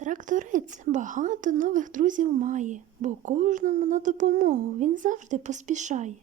Тракторець багато нових друзів має, бо кожному на допомогу він завжди поспішає.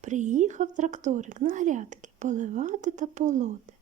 Приїхав тракторик на грядки поливати та полоти.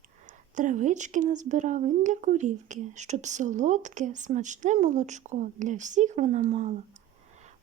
Травички назбирав він для корівки, щоб солодке, смачне молочко для всіх вона мала.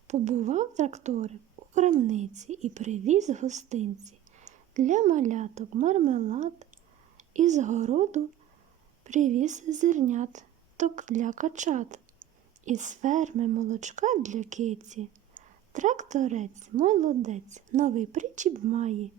Побував тракторик у крамниці і привіз гостинці для маляток мармелад, із городу привіз зернят ток для качат, із ферми молочка для киці. Тракторець молодець, новий причіп має,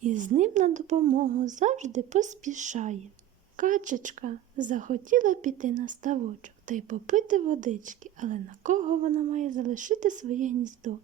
і з ним на допомогу завжди поспішає. Качечка захотіла піти на ставочок та й попити водички, але на кого вона має залишити своє гніздо?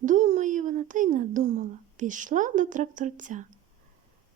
Думає вона та й надумала, пішла до тракторця.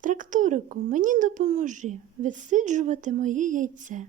Тракторику, мені допоможи відсиджувати моє яйце.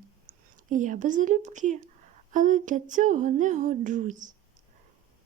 Я би залюбки, але для цього не годжусь.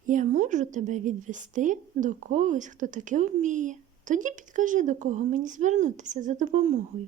Я можу тебе відвести до когось, хто таке вміє. Тоді підкажи, до кого мені звернутися за допомогою.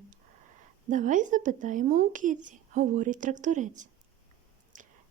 Давай запитаємо у киці, говорить тракторець.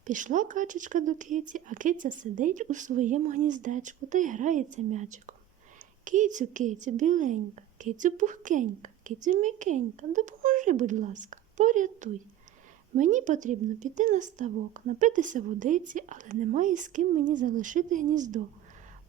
Пішла качечка до киці, а киця сидить у своєму гніздечку та й грається м'ячиком. Кицю, кицю, біленька, кицю пухкенька, кицю м'якенька, допоможи, будь ласка, порятуй. Мені потрібно піти на ставок, напитися водиці, але немає з ким мені залишити гніздо.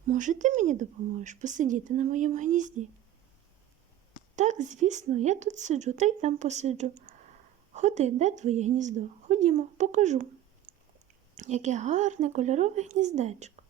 Може, ти мені допоможеш посидіти на моєму гнізді? Так, звісно, я тут сиджу та й там посиджу. Ходи, де твоє гніздо? Ходімо, покажу. Яке гарне кольорове гніздечко,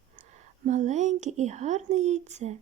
маленьке і гарне яйце.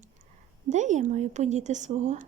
Де я маю подіти свого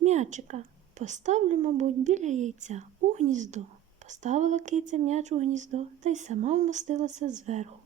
м'ячика? Поставлю, мабуть, біля яйця у гніздо. Поставила киця м'яч у гніздо та й сама вмостилася зверху.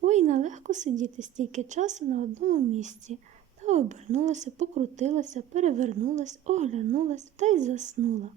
Ой, нелегко сидіти стільки часу на одному місці, та обернулася, покрутилася, перевернулась, оглянулась та й заснула.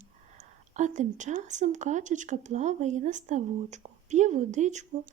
А тим часом качечка плаває на ставочку, п'є водичку,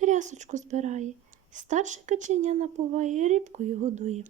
рясочку збирає, старше каченя напуває, рибкою годує.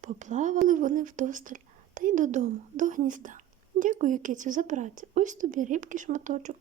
Поплавали вони вдосталь та й додому, до гнізда. Дякую, кицю, за працю. Ось тобі рибки шматочок.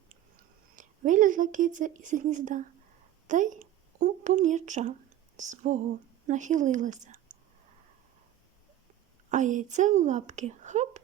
Вилізла киця із гнізда та й у пом'яча свого нахилилася. А яйце у лапки хоп.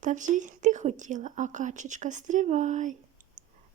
Та вже й ти хотіла, а качечка стривай.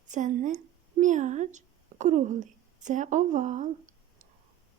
Це не м'яч круглий, це овал.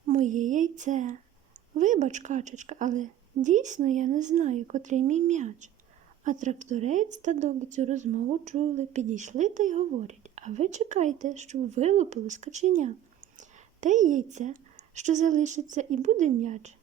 Моє яйце. Вибач, качечка, але дійсно я не знаю, котрий мій м'яч. А тракторець та доги цю розмову чули, підійшли та й говорять, а ви чекайте, щоб вилупили з каченя. Те яйце, що залишиться, і буде м'яч.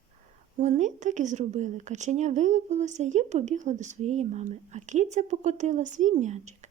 Вони так і зробили. Каченя вилупилося і побігло до своєї мами, а киця покотила свій м'ячик.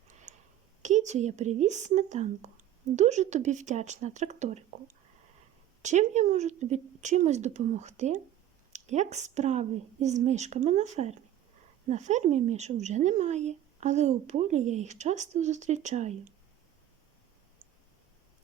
Кицю я привіз сметанку. Дуже тобі вдячна, тракторику. Чим я можу тобі чимось допомогти? Як справи із мишками на фермі? На фермі мишок вже немає, але у полі я їх часто зустрічаю.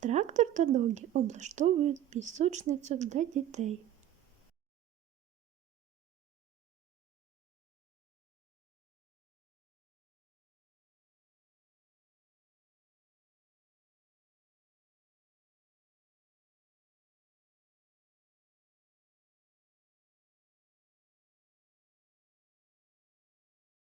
Трактор та догі облаштовують пісочницю для дітей.